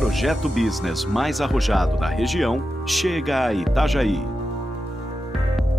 projeto business mais arrojado da região chega a Itajaí.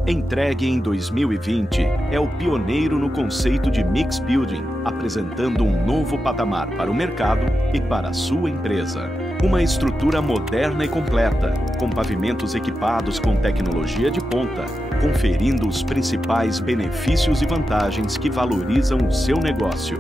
Entregue em 2020, é o pioneiro no conceito de mix building, apresentando um novo patamar para o mercado e para a sua empresa. Uma estrutura moderna e completa, com pavimentos equipados com tecnologia de ponta, conferindo os principais benefícios e vantagens que valorizam o seu negócio.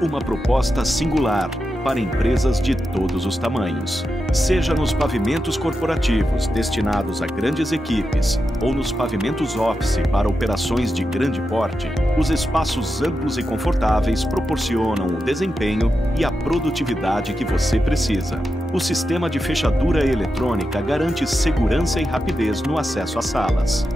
Uma proposta singular para empresas de todos os tamanhos. Seja nos pavimentos corporativos destinados a grandes equipes ou nos pavimentos office para operações de grande porte, os espaços amplos e confortáveis proporcionam o desempenho e a produtividade que você precisa. O sistema de fechadura eletrônica garante segurança e rapidez no acesso às salas.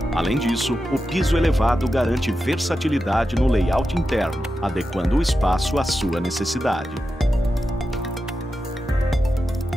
Além disso, o piso elevado garante versatilidade no layout interno, adequando o espaço à sua necessidade.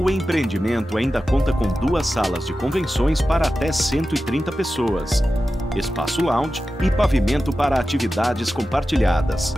O empreendimento ainda conta com duas salas de convenções para até 130 pessoas, espaço lounge e pavimento para atividades compartilhadas.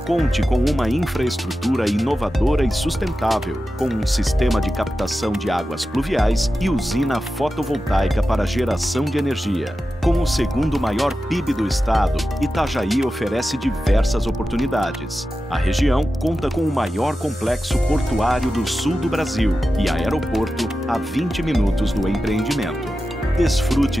Conte com uma infraestrutura inovadora e sustentável, com um sistema de captação de águas pluviais e usina fotovoltaica para geração de energia. Com o segundo maior PIB do estado, Itajaí oferece diversas oportunidades. A região conta com o maior complexo portuário do sul do Brasil e aeroporto a 20 minutos do empreendimento. Desfrute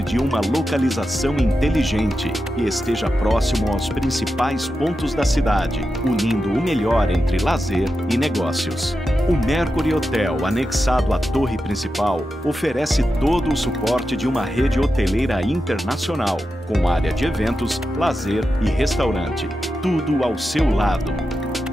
de uma localização inteligente e esteja próximo aos principais pontos da cidade, unindo o melhor entre lazer e negócios. O Mercury Hotel, anexado à torre principal, oferece todo o suporte de uma rede hoteleira internacional, com área de eventos, lazer e restaurante. Tudo ao seu lado.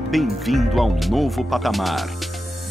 Bem-vindo a um novo patamar.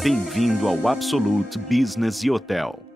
Bem-vindo ao Absolute Business e Hotel.